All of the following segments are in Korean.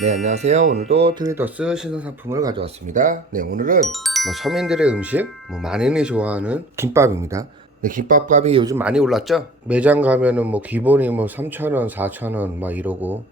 네, 안녕하세요. 오늘도 트레이더스 신선상품을 가져왔습니다. 네, 오늘은 뭐 서민들의 음식, 뭐 많이들 좋아하는 김밥입니다. 네, 김밥 값이 요즘 많이 올랐죠? 매장 가면은 뭐 기본이 뭐 3,000원, 4,000원 막 이러고,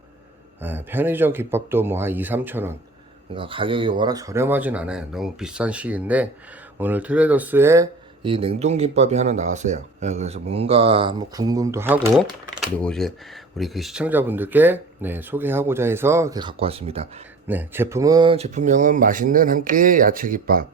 예, 편의점 김밥도 뭐 한 2, 3,000원. 그러니까 가격이 워낙 저렴하진 않아요. 너무 비싼 시기인데, 오늘 트레이더스에 이 냉동김밥이 하나 나왔어요. 예, 그래서 뭔가 한번 궁금도 하고, 그리고 이제 우리 그 시청자분들께 네, 소개하고자 해서 이렇게 갖고 왔습니다. 네, 제품은, 제품명은 맛있는 한 끼 야채김밥.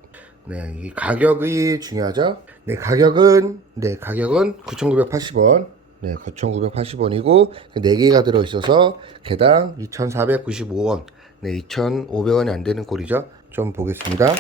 네, 이 가격이 중요하죠? 네, 가격은, 네, 가격은 9,980원. 네, 9,980원이고, 4개가 들어 있어서 개당 2,495원. 네, 2,500원이 안 되는 꼴이죠. 좀 보겠습니다.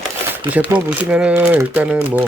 이 제품 보시면은 일단은 뭐,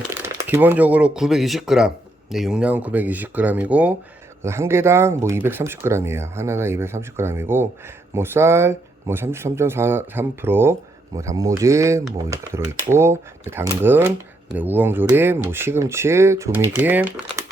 기본적으로 920g. 네, 용량은 920g이고, 그한 개당 뭐 230g이에요. 하나당 230g이고, 뭐 쌀, 뭐 33.43%, 뭐 단무지, 뭐 이렇게 들어있고, 당근, 네, 우엉조림, 뭐 시금치, 조미김,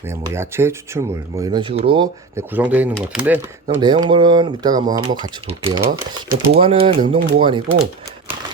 네, 뭐 야채 추출물, 뭐 이런 식으로 네, 구성되어 있는 것 같은데, 그럼 내용물은 이따가 뭐 한번 같이 볼게요. 보관은 냉동 보관이고,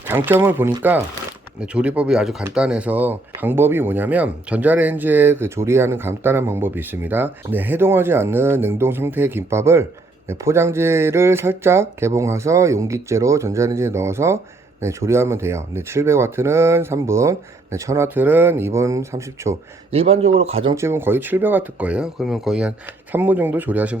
장점을 보니까 네, 조리법이 아주 간단해서 방법이 뭐냐면 전자레인지에 그 조리하는 간단한 방법이 있습니다. 네, 해동하지 않는 냉동 상태의 김밥을 네, 포장지를 살짝 개봉해서 용기째로 전자레인지에 넣어서 네, 조리하면 돼요. 네, 700W는 3분, 네, 1000W는 2분 30초. 일반적으로 가정집은 거의 700W 거예요. 그러면 거의 한 3분 정도 조리하시면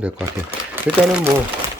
될 것 같아요. 일단은 뭐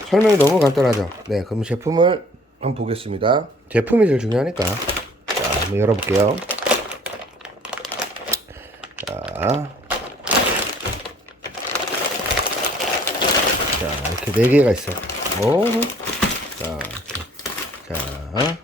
설명이 너무 간단하죠. 네, 그럼 제품을 한번 보겠습니다. 제품이 제일 중요하니까. 자, 한번 열어볼게요. 자. 자, 이렇게 네 개가 있어. 오. 자, 이렇게. 자.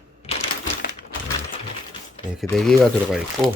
이렇게 네 개가 들어가 있고.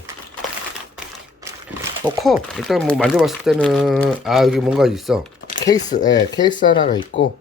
어, 커. 일단 뭐 만져봤을 때는, 아, 여기 뭔가 있어. 케이스, 예, 케이스 하나가 있고.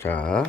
자.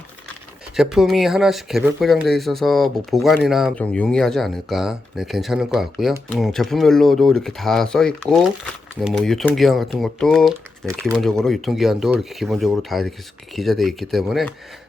제품이 하나씩 개별 포장되어 있어서 뭐 보관이나 좀 용이하지 않을까. 네, 괜찮을 것 같고요. 음, 제품별로도 이렇게 다 써 있고, 네, 뭐 유통기한 같은 것도 네, 기본적으로 유통기한도 이렇게 기본적으로 다 이렇게 기재되어 있기 때문에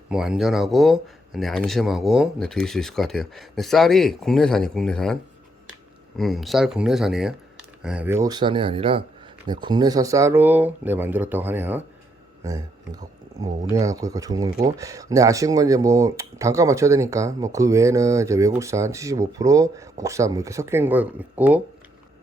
뭐 안전하고 네, 안심하고 네, 드실 수 있을 것 같아요. 네, 쌀이 국내산이에요, 국내산. 음, 쌀 국내산이에요. 네, 외국산이 아니라 네, 국내산 쌀로 네, 만들었다고 하네요. 네, 그러니까 뭐 우리나라 거니까 좋은 거고. 근데 아쉬운 건 이제 뭐 단가 맞춰야 되니까 뭐 그 외에는 이제 외국산 75% 국산 뭐 이렇게 있는 거 있고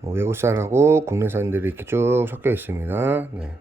뭐 외국산하고 국내산들이 이렇게 쭉 섞여 있습니다. 네.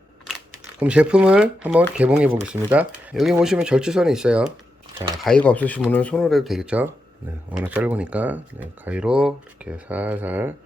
그럼 제품을 한번 개봉해 보겠습니다. 여기 보시면 절취선이 있어요. 자, 가위가 없으신 분은 손으로 해도 되겠죠? 네, 워낙 짧으니까 네, 가위로 이렇게 살살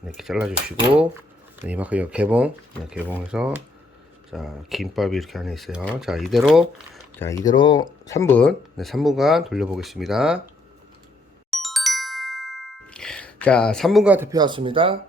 네, 이렇게 잘라주시고 네, 이만큼 개봉, 네, 개봉해서 자, 김밥이 이렇게 안에 있어요. 자, 이대로 자, 이대로 3분, 네, 3분간 돌려보겠습니다. 자, 3분간 데펴왔습니다.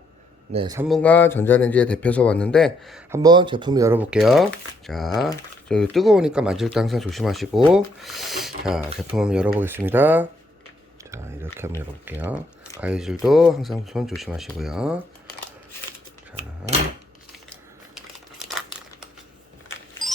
네, 3분간 전자레인지에 데펴서 왔는데 한번 제품을 열어볼게요. 자, 저 뜨거우니까 만질 때 항상 조심하시고 자, 제품 한번 열어보겠습니다. 자, 이렇게 한번 열어볼게요. 가위질도 항상 손 조심하시고요. 자,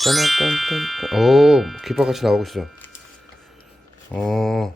짠짠짠짠. 오, 기밥같이 나오고 있어. 어.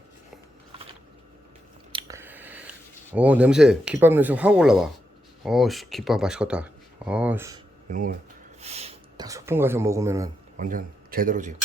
오, 냄새, 기밥 냄새 확 올라와. 어, 씨, 기밥 맛있겠다. 아, 씨, 이런 거. 딱 소풍 가서 먹으면은 완전 제대로지.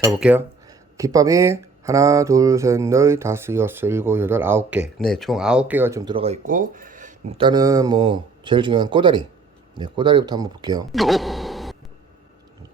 자, 볼게요. 기밥이 하나, 둘, 셋, 넷, 다섯, 여섯, 일곱, 여덟, 아홉 개. 네, 총 아홉 개가 좀 들어가 있고, 일단은 뭐, 제일 중요한 꼬다리. 네, 꼬다리부터 한번 볼게요.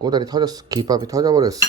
꼬다리 터졌어. 김밥이 터져버렸어.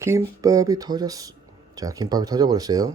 김밥이 터졌어. 자, 김밥이 터져버렸어요.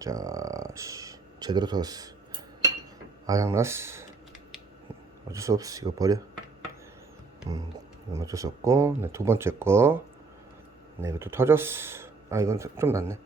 자, 씨, 제대로 터졌어. 아양났어. 어쩔 수 없어. 이거 버려. 음, 이건 어쩔 수 없고. 네, 두 번째 거. 네, 이것도 터졌어. 아, 이건 좀 낫네.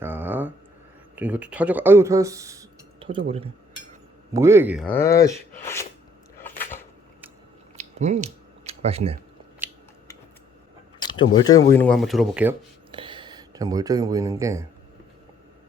자, 좀 이것도 터져. 아유, 터졌어. 터져버리네. 뭐야, 이게. 아씨. 음, 맛있네. 좀 멀쩡해 보이는 거 한번 들어볼게요. 좀 멀쩡해 보이는 게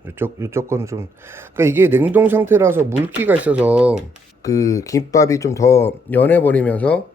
이쪽 이쪽 거는 좀 그러니까 이게 냉동 상태라서 물기가 있어서 그 김밥이 좀 더 연해 버리면서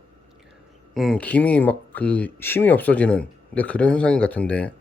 음 김이 막그 힘이 없어지는 근데 그런 현상인 것 같은데.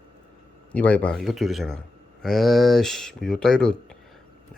이봐 이봐. 이것도 이러잖아. 에이씨 뭐 요 따위로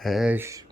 에이씨.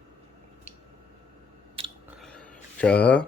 자.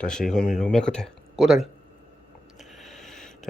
다시 이거는 이거 맨 끝에. 꼬다리. 자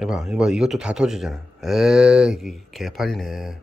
이봐 이봐 이것도 다 터지잖아. 에이 개판이네.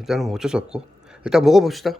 일단은 뭐 어쩔 수 없고. 일단 먹어봅시다.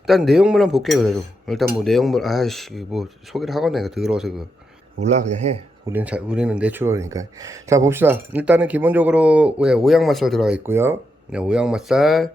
일단 내용물 한번 볼게요 그래도. 일단 뭐 내용물 아이씨 뭐 소개를 하거나 이거 더러워서 그 몰라 그냥 해. 우리는 자, 우리는 내추럴이니까. 자 봅시다. 일단은 기본적으로 왜 오양맛살 들어가 있고요. 네 오양맛살.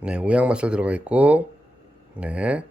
네 오양맛살 들어가 있고. 네,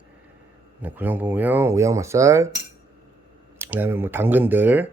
네 구성보면 오양맛살. 그 다음에 뭐 당근들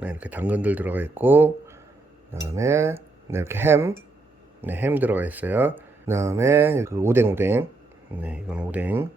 네 이렇게 당근들 들어가 있고 그 다음에 네 이렇게 햄 네, 햄 들어가 있어요. 그 다음에 그 오뎅 오뎅. 네, 이건 오뎅.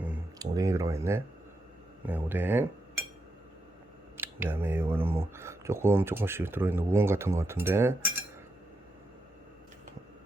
음, 오뎅이 들어가 있네. 네, 오뎅. 그 다음에 이거는 뭐 조금 조금씩 들어있는 우엉 같은 것 같은데.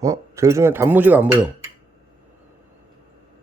어? 제일 중요한 단무지가 안 보여.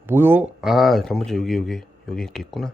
뭐요? 아, 단무지 여기 여기 여기 있구나.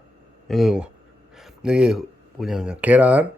여기 이거. 여기 뭐냐면 계란.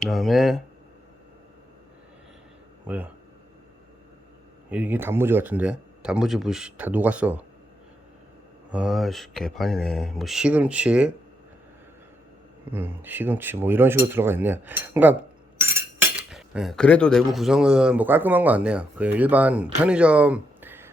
그 다음에 뭐야? 이게 단무지 같은데? 단무지 뭐다 녹았어. 아씨 개판이네. 뭐 시금치 음 시금치 뭐 이런 식으로 들어가 있네. 그러니까 예, 그래도 내부 구성은 뭐 깔끔한 것 같네요. 그 일반 편의점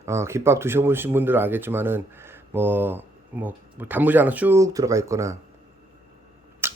어, 김밥 드셔보신 분들은 알겠지만은 뭐, 뭐, 뭐 단무지 하나 쭉 들어가 있거나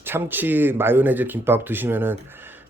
참치 마요네즈 김밥 드시면은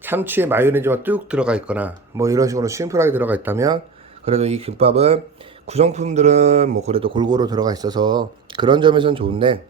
참치에 마요네즈가 뚝 들어가 있거나 뭐 이런 식으로 심플하게 들어가 있다면 그래도 이 김밥은 구성품들은 뭐 그래도 골고루 들어가 있어서 그런 점에선 좋은데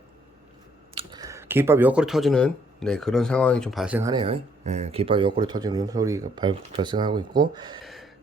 김밥 옆구리 터지는 네 그런 상황이 좀 발생하네요. 예, 김밥 옆구리 터지는 소리가 발, 발생하고 있고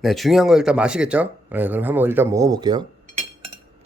네 중요한 거 일단 마시겠죠? 네, 그럼 한번 일단 먹어볼게요.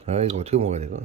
아 이거 어떻게 먹어야 돼 이거?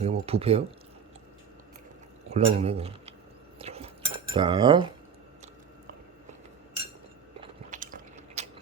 이거 뭐 부패요? 골라 먹네 이거. 자,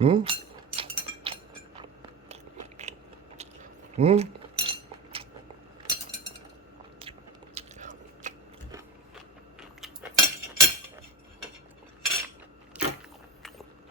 음, 음,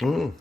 음,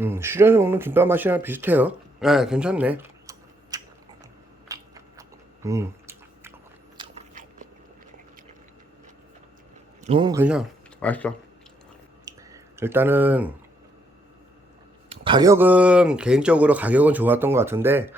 음, 시장에서 먹는 김밥 맛이랑 비슷해요. 네, 괜찮네. 음. 음, 괜찮아. 맛있어. 일단은, 가격은, 개인적으로 가격은 좋았던 것 같은데,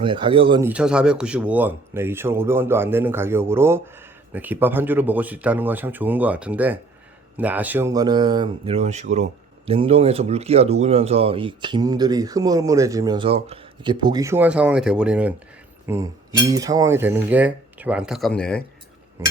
네, 가격은 2,495원, 네, 2,500원도 안 되는 가격으로, 네, 김밥 한 줄을 먹을 수 있다는 건 참 좋은 것 같은데, 근데 아쉬운 거는 이런 식으로 냉동에서 물기가 녹으면서 이 김들이 흐물흐물해지면서 이렇게 보기 흉한 상황이 돼버리는 음, 이 상황이 되는 게 참 안타깝네. 음,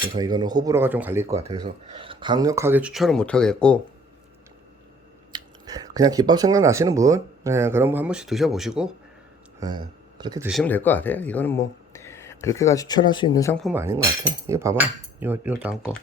그래서 이거는 호불호가 좀 갈릴 것 같아요. 그래서 강력하게 추천을 못 하겠고 그냥 김밥 생각나시는 분 예, 그런 분 한 번씩 드셔보시고 예, 그렇게 드시면 될 것 같아요. 이거는 뭐 그렇게까지 추천할 수 있는 상품은 아닌 것 같아. 이거 봐봐. 이거 이거 다음 거.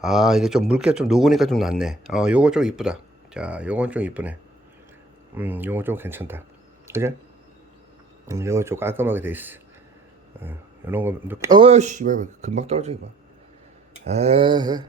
아 이게 좀 물기가 좀 녹으니까 좀 낫네. 어 요거 좀 이쁘다. 자 요건 좀 이쁘네. 음 요거 좀 괜찮다. 그죠? 음 요거 좀 깔끔하게 돼 있어. 어, 이런 거 몇, 어씨 금방 떨어져 이거. 에헤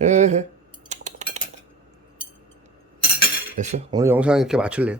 에헤. 됐어. 오늘 영상 이렇게 마칠래요.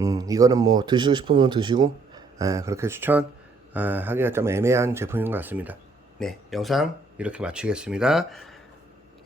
음, 이거는 뭐 드시고 싶으면 드시고, 에, 그렇게 추천 아, 하기가 좀 애매한 제품인 것 같습니다. 네, 영상 이렇게 마치겠습니다.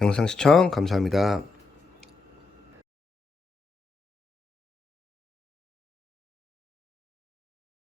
영상 시청 감사합니다.